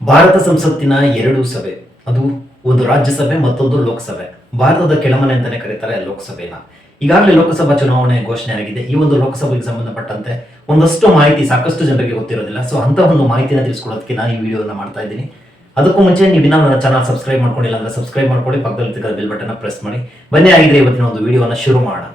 ಭಾರತ ಸಂಸತ್ತಿನ ಎರಡು ಸಭೆ. ಅದು ಒಂದು ರಾಜ್ಯಸಭೆ, ಮತ್ತೊಂದು ಲೋಕಸಭೆ. ಭಾರತದ ಕೆಳಮನೆ ಅಂತಾನೆ ಕರೀತಾರೆ ಲೋಕಸಭೆನ. ಈಗಾಗಲೇ ಲೋಕಸಭಾ ಚುನಾವಣೆ ಘೋಷಣೆ ಆಗಿದೆ. ಈ ಒಂದು ಲೋಕಸಭೆಗೆ ಸಂಬಂಧಪಟ್ಟಂತೆ ಒಂದಷ್ಟು ಮಾಹಿತಿ ಸಾಕಷ್ಟು ಜನರಿಗೆ ಗೊತ್ತಿರೋದಿಲ್ಲ. ಸೊ ಅಂತ ಒಂದು ಮಾಹಿತಿನ ತಿಳಿಸ್ಕೊಡೋದಕ್ಕೆ ನಾನು ಈ ವಿಡಿಯೋನ ಮಾಡ್ತಾ ಇದ್ದೀನಿ. ಅದಕ್ಕೂ ಮುಂಚೆ ನೀವು ನನ್ನ ಚಾನಲ್ ಸಬ್ಸ್ಕ್ರೈಬ್ ಮಾಡ್ಕೊಂಡಿಲ್ಲ ಅಂದ್ರೆ ಸಬ್ಸ್ಕ್ರೈಬ್ ಮಾಡ್ಕೊಳ್ಳಿ. ಪಕ್ಕದಲ್ಲಿ ಬೆಲ್ ಬಟನ್ ಪ್ರೆಸ್ ಮಾಡಿ. ಬನ್ನಿ ಆಗಿದ್ರೆ ಇವತ್ತಿನ ಒಂದು ವಿಡಿಯೋನ ಶುರು ಮಾಡೋಣ.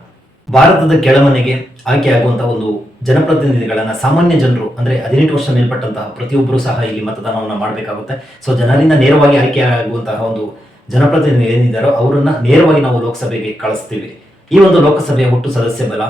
ಭಾರತದ ಕೆಳಮನೆಗೆ ಆಯ್ಕೆ ಆಗುವಂತಹ ಒಂದು ಜನಪ್ರತಿನಿಧಿಗಳನ್ನ ಸಾಮಾನ್ಯ ಜನರು, ಅಂದ್ರೆ ಹದಿನೆಂಟು ವರ್ಷ ಮೇಲ್ಪಟ್ಟಂತಹ ಪ್ರತಿಯೊಬ್ಬರು ಸಹ ಇಲ್ಲಿ ಮತದಾನವನ್ನ ಮಾಡಬೇಕಾಗುತ್ತೆ. ಸೊ ಜನರಿಂದ ನೇರವಾಗಿ ಆಯ್ಕೆ ಆಗುವಂತಹ ಒಂದು ಜನಪ್ರತಿನಿಧಿ ಏನಿದ್ದಾರೋ ಅವರನ್ನ ನೇರವಾಗಿ ನಾವು ಲೋಕಸಭೆಗೆ ಕಳಿಸ್ತೀವಿ. ಈ ಒಂದು ಲೋಕಸಭೆಯ ಒಟ್ಟು ಸದಸ್ಯ ಬಲ,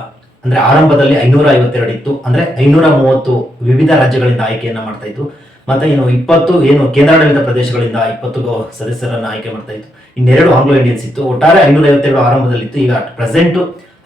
ಅಂದ್ರೆ ಆರಂಭದಲ್ಲಿ ಐನೂರ ಐವತ್ತೆರಡು ಇತ್ತು ಅಂದ್ರೆ ಐನೂರ ಮೂವತ್ತು ವಿವಿಧ ರಾಜ್ಯಗಳಿಂದ ಆಯ್ಕೆಯನ್ನ ಮಾಡ್ತಾ ಇತ್ತು ಮತ್ತೆ ಏನು ಇಪ್ಪತ್ತು, ಏನು ಕೇಂದ್ರಾಡಳಿತ ಪ್ರದೇಶಗಳಿಂದ ಇಪ್ಪತ್ತು ಸದಸ್ಯರನ್ನ ಆಯ್ಕೆ ಮಾಡ್ತಾ ಇತ್ತು ಇನ್ನೆರಡು ಆಂಗ್ಲೋ ಇಂಡಿಯನ್ಸ್ ಇತ್ತು, ಒಟ್ಟಾರೆ ಐನೂರ ಐವತ್ತೆರಡು ಆರಂಭದಲ್ಲಿತ್ತು. ಈಗ ಪ್ರೆಸೆಂಟ್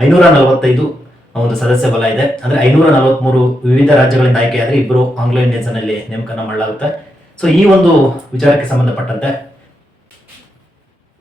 ಐನೂರ ನಲವತ್ತೈದು ಒಂದು ಸದಸ್ಯ ಬಲ ಇದೆ. ಅಂದ್ರೆ ಐನೂರ ನಲವತ್ಮೂರು ವಿವಿಧ ರಾಜ್ಯಗಳಿಂದ ಆಯ್ಕೆ ಆದ್ರೆ ಇಬ್ಬರು ಆಂಗ್ಲೋ ಇಂಡಿಯನ್ಸ್ನಲ್ಲಿ ನೇಮಕನ ಮಾಡಲಾಗುತ್ತೆ. ಸೊ ಈ ಒಂದು ವಿಚಾರಕ್ಕೆ ಸಂಬಂಧಪಟ್ಟಂತೆ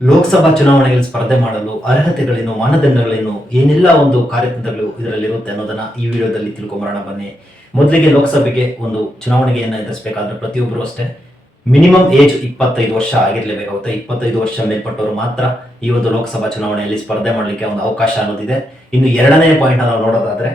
ಲೋಕಸಭಾ ಚುನಾವಣೆಯಲ್ಲಿ ಸ್ಪರ್ಧೆ ಮಾಡಲು ಅರ್ಹತೆಗಳೇನು, ಮಾನದಂಡಗಳೇನು, ಏನೆಲ್ಲ ಒಂದು ಕಾರ್ಯತಂತ್ರಗಳು ಇದರಲ್ಲಿರುತ್ತೆ ಅನ್ನೋದನ್ನ ಈ ವಿಡಿಯೋದಲ್ಲಿ ತಿಳ್ಕೊಂಬರೋಣ ಬನ್ನಿ. ಮೊದಲಿಗೆ ಲೋಕಸಭೆಗೆ ಒಂದು ಚುನಾವಣೆಯನ್ನು ಎದುರಿಸಬೇಕಾದ್ರೆ ಪ್ರತಿಯೊಬ್ಬರು ಅಷ್ಟೇ. ಮಿನಿಮಮ್ ಏಜ್ ಇಪ್ಪತ್ತೈದು ವರ್ಷ ಆಗಿರ್ಲೇಬೇಕಾಗುತ್ತೆ ಇಪ್ಪತ್ತೈದು ವರ್ಷ ಮೇಲ್ಪಟ್ಟವರು ಮಾತ್ರ ಈ ಒಂದು ಲೋಕಸಭಾ ಚುನಾವಣೆಯಲ್ಲಿ ಸ್ಪರ್ಧೆ ಮಾಡಲಿಕ್ಕೆ ಒಂದು ಅವಕಾಶ ಅನ್ನೋದಿದೆ. ಇನ್ನು ಎರಡನೇ ಪಾಯಿಂಟ್ ನಾವು ನೋಡೋದಾದ್ರೆ,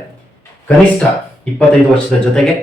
ಕನಿಷ್ಠ ಇಪ್ಪತ್ತೈದು ವರ್ಷದ ಜೊತೆಗೆ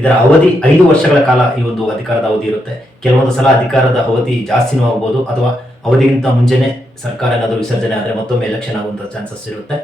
ಇದರ ಅವಧಿ ಐದು ವರ್ಷಗಳ ಕಾಲ ಈ ಒಂದು ಅಧಿಕಾರದ ಅವಧಿ ಇರುತ್ತೆ. ಕೆಲವೊಂದು ಸಲ ಅಧಿಕಾರದ ಅವಧಿ ಜಾಸ್ತಿನೂ ಆಗ್ಬೋದು, ಅಥವಾ ಅವಧಿಗಿಂತ ಮುಂಚೆನೆ ಸರ್ಕಾರ ಏನಾದರೂ ವಿಸರ್ಜನೆ ಆದರೆ ಮತ್ತೊಮ್ಮೆ ಎಲೆಕ್ಷನ್ ಆಗುವಂತಹ ಚಾನ್ಸಸ್ ಇರುತ್ತೆ.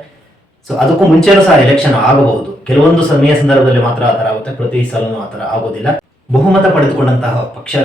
ಸೊ ಅದಕ್ಕೂ ಮುಂಚೆನೂ ಸಹ ಎಲೆಕ್ಷನ್ ಆಗಬಹುದು. ಕೆಲವೊಂದು ಸಮಯ ಸಂದರ್ಭದಲ್ಲಿ ಮಾತ್ರ ಆ ಥರ ಆಗುತ್ತೆ. ಪ್ರತಿ ಸಲನೂ ಆ ಆಗೋದಿಲ್ಲ. ಬಹುಮತ ಪಡೆದುಕೊಂಡಂತಹ ಪಕ್ಷ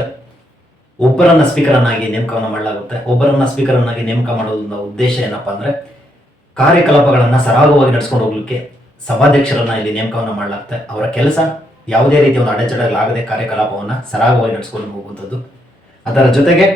ಒಬ್ಬರನ್ನ ಸ್ಪೀಕರನ್ನಾಗಿ ನೇಮಕವನ್ನು ಮಾಡಲಾಗುತ್ತೆ. ಒಬ್ಬರನ್ನ ಸ್ಪೀಕರನ್ನಾಗಿ ನೇಮಕ ಮಾಡೋದ್ರ ಉದ್ದೇಶ ಏನಪ್ಪಾ ಅಂದ್ರೆ ಕಾರ್ಯಕಲಾಪಗಳನ್ನ ಸರಾಗವಾಗಿ ನಡೆಸ್ಕೊಂಡು ಹೋಗ್ಲಿಕ್ಕೆ ಸಭಾಧ್ಯಕ್ಷರನ್ನ ಇಲ್ಲಿ ನೇಮಕವನ್ನ ಮಾಡಲಾಗುತ್ತೆ. ಅವರ ಕೆಲಸ ಯಾವುದೇ ರೀತಿಯ ಒಂದು ಅಡೆತಡೆಗಳಾಗದೆ ಕಾರ್ಯಕಲಾಪವನ್ನ ಸರಾಗವಾಗಿ ನಡೆಸ್ಕೊಂಡು ಹೋಗುವಂಥದ್ದು. ಅದರ ಜೊತೆಗೆ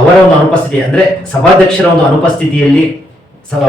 ಅವರ ಒಂದು ಅನುಪಸ್ಥಿತಿ ಅಂದ್ರೆ ಸಭಾಧ್ಯಕ್ಷರ ಒಂದು ಅನುಪಸ್ಥಿತಿಯಲ್ಲಿ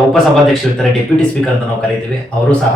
ಉಪಸಭಾಧ್ಯಕ್ಷರು ಇರ್ತಾರೆ ಡೆಪ್ಯೂಟಿ ಸ್ಪೀಕರ್ ಅಂತ ನಾವು ಕರಿತೀವಿ, ಅವರು ಸಹ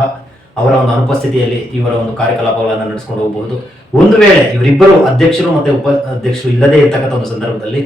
ಅವರ ಒಂದು ಅನುಪಸ್ಥಿತಿಯಲ್ಲಿ ಇವರ ಒಂದು ಕಾರ್ಯಕಲಾಪಗಳನ್ನು ನಡೆಸಿಕೊಂಡು ಹೋಗಬಹುದು. ಒಂದು ವೇಳೆ ಇವರಿಬ್ಬರು ಅಧ್ಯಕ್ಷರು ಮತ್ತೆ ಉಪ ಅಧ್ಯಕ್ಷರು ಇಲ್ಲದೇ ಇರತಕ್ಕಂಥ ಒಂದು ಸಂದರ್ಭದಲ್ಲಿ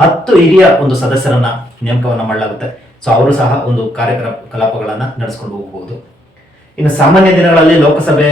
ಹತ್ತು ಹಿರಿಯ ಒಂದು ಸದಸ್ಯರನ್ನ ನೇಮಕವನ್ನ ಮಾಡಲಾಗುತ್ತೆ. ಸೊ ಅವರು ಸಹ ಒಂದು ಕಾರ್ಯಕ್ರಮ ಕಲಾಪಗಳನ್ನ ನಡೆಸಿಕೊಂಡು ಹೋಗಬಹುದು. ಇನ್ನು ಸಾಮಾನ್ಯ ದಿನಗಳಲ್ಲಿ ಲೋಕಸಭೆ,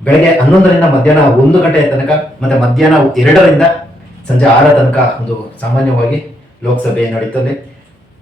ಬೆಳಗ್ಗೆ ಹನ್ನೊಂದರಿಂದ ಮಧ್ಯಾಹ್ನ ಒಂದು ಗಂಟೆಯ ತನಕ ಮತ್ತೆ ಮಧ್ಯಾಹ್ನ ಎರಡರಿಂದ ಸಂಜೆ ಆರ ತನಕ ಒಂದು ಸಾಮಾನ್ಯವಾಗಿ ಲೋಕಸಭೆ ನಡೀತದೆ.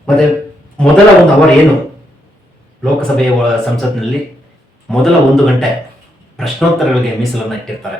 ಮತ್ತೆ ಮೊದಲ ಒಂದು ಅವರ್ ಏನು ಲೋಕಸಭೆಯ ಸಂಸತ್ನಲ್ಲಿ? ಮೊದಲ ಒಂದು ಗಂಟೆ ಪ್ರಶ್ನೋತ್ತರಗಳಿಗೆ ಮೀಸಲನ್ನ ಇಟ್ಟಿರ್ತಾರೆ.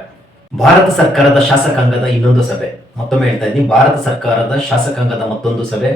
ಭಾರತ ಸರ್ಕಾರದ ಶಾಸಕಾಂಗದ ಇನ್ನೊಂದು ಸಭೆ. ಮತ್ತೊಮ್ಮೆ ಹೇಳ್ತಾ ಇದ್ದೀನಿ, ಭಾರತ ಸರ್ಕಾರದ ಶಾಸಕಾಂಗದ ಮತ್ತೊಂದು ಸಭೆ,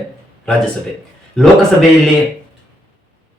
ರಾಜ್ಯಸಭೆ. ಲೋಕಸಭೆಯಲ್ಲಿ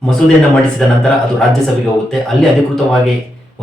ಮಸೂದೆಯನ್ನು ಮಂಡಿಸಿದ ನಂತರ ಅದು ರಾಜ್ಯಸಭೆಗೆ ಹೋಗುತ್ತೆ. ಅಲ್ಲಿ ಅಧಿಕೃತವಾಗಿ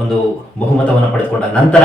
ಒಂದು ಬಹುಮತವನ್ನು ಪಡೆದುಕೊಂಡ ನಂತರ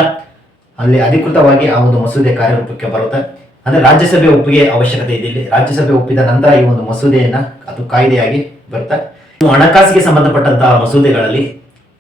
ಅಲ್ಲಿ ಅಧಿಕೃತವಾಗಿ ಆ ಒಂದು ಮಸೂದೆ ಕಾರ್ಯರೂಪಕ್ಕೆ ಬರುತ್ತೆ. ಅಂದ್ರೆ ರಾಜ್ಯಸಭೆ ಒಪ್ಪಿಗೆ ಅವಶ್ಯಕತೆ ಇದೆ ಇಲ್ಲಿ. ರಾಜ್ಯಸಭೆ ಒಪ್ಪಿದ ನಂತರ ಈ ಒಂದು ಮಸೂದೆಯನ್ನ ಅದು ಕಾಯ್ದೆಯಾಗಿ ಬರುತ್ತೆ. ಹಣಕಾಸಿಗೆ ಸಂಬಂಧಪಟ್ಟಂತಹ ಮಸೂದೆಗಳಲ್ಲಿ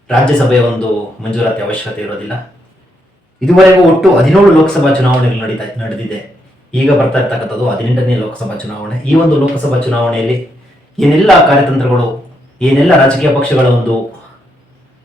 ರಾಜ್ಯಸಭೆಯ ಒಂದು ಮಂಜೂರಾತಿ ಅವಶ್ಯಕತೆ ಇರೋದಿಲ್ಲ. ಇದುವರೆಗೂ ಒಟ್ಟು ಹದಿನೇಳು ಲೋಕಸಭಾ ಚುನಾವಣೆಗಳು ನಡೀತಾ, ನಡೆದಿದೆ. ಈಗ ಬರ್ತಾ ಇರ್ತಕ್ಕಂಥದ್ದು ಹದಿನೆಂಟನೇ ಲೋಕಸಭಾ ಚುನಾವಣೆ. ಈ ಒಂದು ಲೋಕಸಭಾ ಚುನಾವಣೆಯಲ್ಲಿ ಏನೆಲ್ಲ ಕಾರ್ಯತಂತ್ರಗಳು, ಏನೆಲ್ಲ ರಾಜಕೀಯ ಪಕ್ಷಗಳ ಒಂದು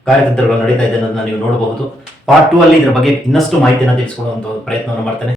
ಕಾರ್ಯತಂತ್ರಗಳು ನಡೀತಾ ಇದೆ ಅನ್ನೋದನ್ನ ನೀವು ನೋಡಬಹುದು. ಪಾರ್ಟ್ ಟೂ ಅಲ್ಲಿ ಇದ್ರ ಬಗ್ಗೆ ಇನ್ನಷ್ಟು ಮಾಹಿತಿಯನ್ನು ತಿಳಿಸ್ಕೊಳ್ಳುವಂಥ ಪ್ರಯತ್ನವನ್ನು ಮಾಡ್ತೇನೆ.